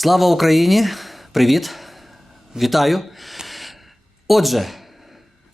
Слава Україні! Привіт! Вітаю! Отже,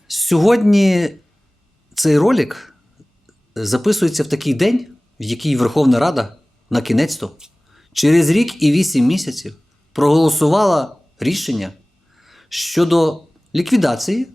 сьогодні цей ролик записується в такий день, в який Верховна Рада на кінець-то через рік і вісім місяців проголосувала рішення щодо ліквідації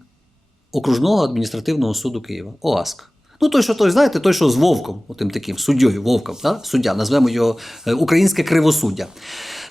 окружного адміністративного суду Києва ОАСК. Ну, той, що той, знаєте, той, що з Вовком, отим таким суддєю, Вовком, да? суддя, назвемо його е, українське кривосуддя.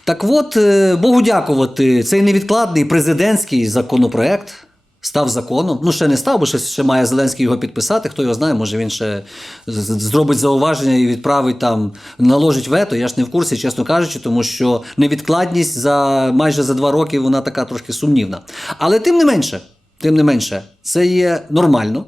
Так от, е, Богу дякувати, цей невідкладний президентський законопроект став законом. Ну, ще не став, бо ще, ще має Зеленський його підписати. Хто його знає, може він ще зробить зауваження і відправить там, наложить вето. Я ж не в курсі, чесно кажучи, тому що невідкладність за майже за два роки вона така трошки сумнівна. Але тим не менше, тим не менше, це є нормально.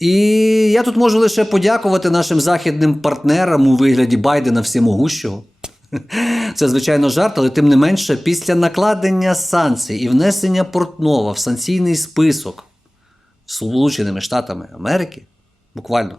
І я тут можу лише подякувати нашим західним партнерам у вигляді Байдена всемогущого. Це, звичайно, жарт, але тим не менше, після накладення санкцій і внесення Портнова в санкційний список Сполученими Штатами Америки, буквально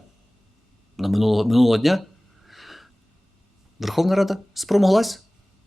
на минулого, минулого дня, Верховна Рада спромоглась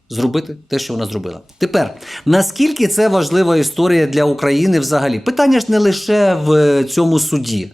зробити те, що вона зробила. Тепер, наскільки це важлива історія для України взагалі? Питання ж не лише в цьому суді.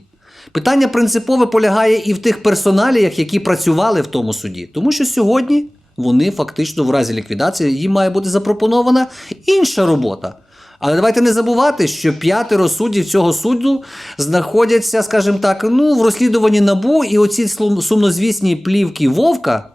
Питання принципове полягає і в тих персоналіях, які працювали в тому суді. Тому що сьогодні вони фактично в разі ліквідації їм має бути запропонована інша робота. Але давайте не забувати, що п'ятеро суддів цього суду знаходяться, скажімо так, ну, в розслідуванні набу, і оці сумнозвісні плівки Вовка,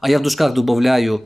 а я в дужках додаю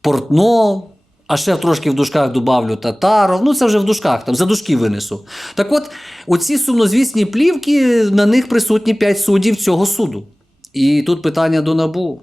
Портно, а ще трошки в дужках добавлю Татаров. Ну, це вже в дужках, там за дужки винесу. Так от, оці сумнозвісні плівки, на них присутні 5 суддів цього суду. І тут питання до набу.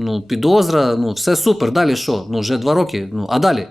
Ну, підозра, ну, все супер. Далі що? Ну, вже два роки. Ну, а далі?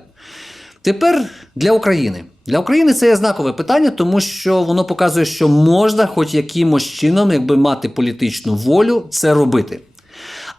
Тепер для України. Для України це є знакове питання, тому що воно показує, що можна хоч якимось чином, якби мати політичну волю, це робити.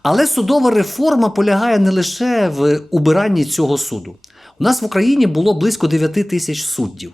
Але судова реформа полягає не лише в убиранні цього суду. У нас в Україні було близько 9 тисяч суддів.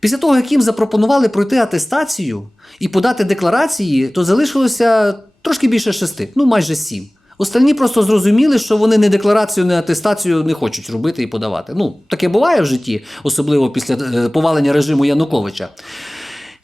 Після того, як їм запропонували пройти атестацію і подати декларації, то залишилося трошки більше шести, ну майже сім. Останні просто зрозуміли, що вони не декларацію, не атестацію не хочуть робити і подавати. Ну, таке буває в житті, особливо після е, повалення режиму Януковича.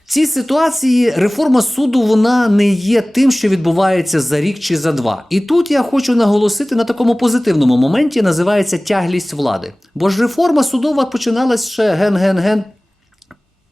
В цій ситуації реформа суду вона не є тим, що відбувається за рік чи за два. І тут я хочу наголосити на такому позитивному моменті, називається тяглість влади. Бо ж реформа судова починалась ще ген-ген-ген.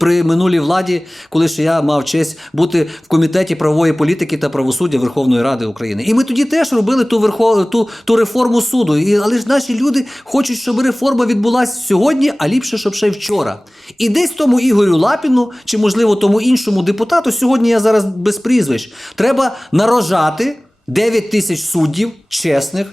При минулій владі, коли ще я мав честь бути в комітеті правової політики та правосуддя Верховної Ради України, і ми тоді теж робили ту верхов... ту, ту реформу суду. І але ж наші люди хочуть, щоб реформа відбулася сьогодні, а ліпше, щоб ще й вчора. І десь тому Ігорю Лапіну, чи можливо тому іншому депутату, сьогодні я зараз без прізвищ, треба нарожати 9 тисяч суддів, чесних,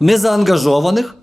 незаангажованих,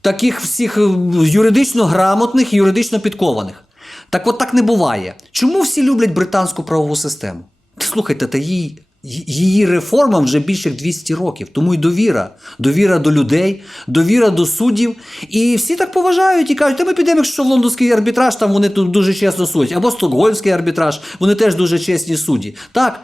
таких всіх е, юридично грамотних юридично підкованих. Так от так не буває. Чому всі люблять британську правову систему? Слухайте, та її, її реформам вже більше 200 років. Тому й довіра. Довіра до людей, довіра до суддів. І всі так поважають і кажуть, та ми підемо, якщо в лондонський арбітраж, там вони тут дуже чесно судять. Або стокгольмський арбітраж, вони теж дуже чесні судді. Так.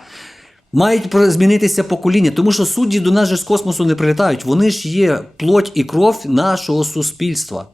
Мають змінитися покоління, тому що судді до нас же з космосу не прилітають. Вони ж є плоть і кров нашого суспільства.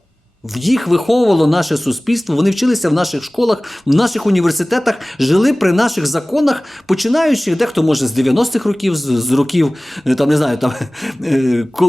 В їх виховувало наше суспільство, вони вчилися в наших школах, в наших університетах, жили при наших законах, починаючи дехто може з 90-х років, з, років е, там не знаю, там е, е,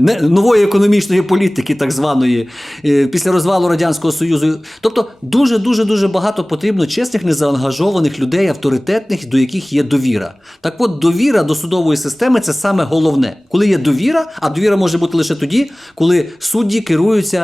не- нової економічної політики, так званої, після розвалу радянського союзу. Тобто дуже дуже дуже багато потрібно чесних, незаангажованих людей, авторитетних, до яких є довіра. Так от довіра до судової системи це саме головне. Коли є довіра, а довіра може бути лише тоді, коли судді керуються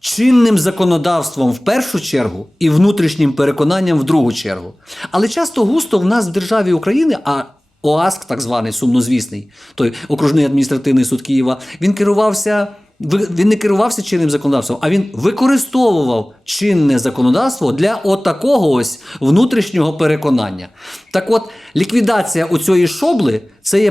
чинним законодавством в першу чергу і внутрішнім переконанням в другу чергу. Але часто густо в нас в державі України, а ОАСК, так званий сумнозвісний, той окружний адміністративний суд Києва, він керувався. Він не керувався чинним законодавством, а він використовував чинне законодавство для отакого ось внутрішнього переконання. Так от, ліквідація у цієї шобли це є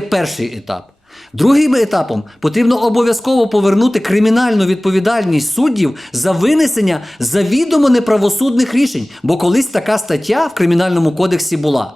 перший етап. Другим етапом потрібно обов'язково повернути кримінальну відповідальність суддів за винесення завідомо неправосудних рішень, бо колись така стаття в кримінальному кодексі була.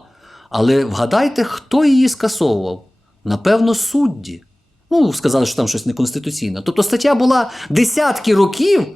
Але вгадайте, хто її скасовував? Напевно, судді. Ну, сказали, що там щось неконституційне. Тобто стаття була десятки років.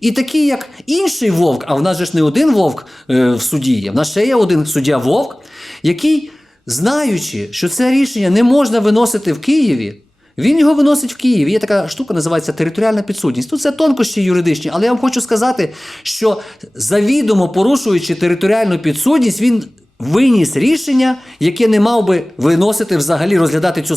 І такий, як інший вовк, а в нас же ж не один вовк е, в суді є, в нас ще є один суддя вовк, який, знаючи, що це рішення не можна виносити в Києві, він його виносить в Києві. Є така штука, називається територіальна підсудність. Тут це тонкощі юридичні, але я вам хочу сказати, що завідомо порушуючи територіальну підсудність, він виніс рішення, яке не мав би виносити взагалі розглядати цю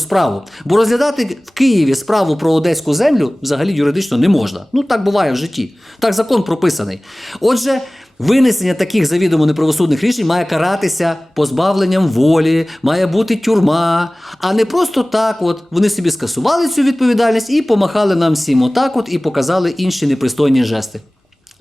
справу. Бо розглядати в Києві справу про одеську землю взагалі юридично не можна. Ну так буває в житті. Так закон прописаний. Отже. Винесення таких завідомо неправосудних рішень має каратися позбавленням волі, має бути тюрма, а не просто так. От вони собі скасували цю відповідальність і помахали нам всім отак, от і показали інші непристойні жести.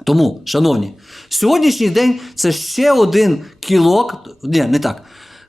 Тому, шановні, сьогоднішній день це ще один кілок, ні, не так.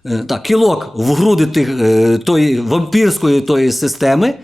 Е, Так, кілок в груди тих, е, тої вампірської тої системи,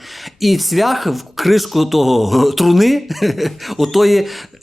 і цвях в кришку того труни,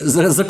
за-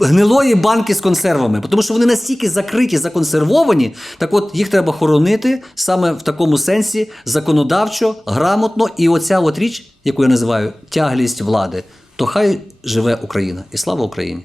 гнилої банки з консервами. Тому що вони настільки закриті, законсервовані, так от їх треба хоронити саме в такому сенсі законодавчо, грамотно. І оця от річ, яку я називаю тяглість влади, то хай живе Україна і слава Україні!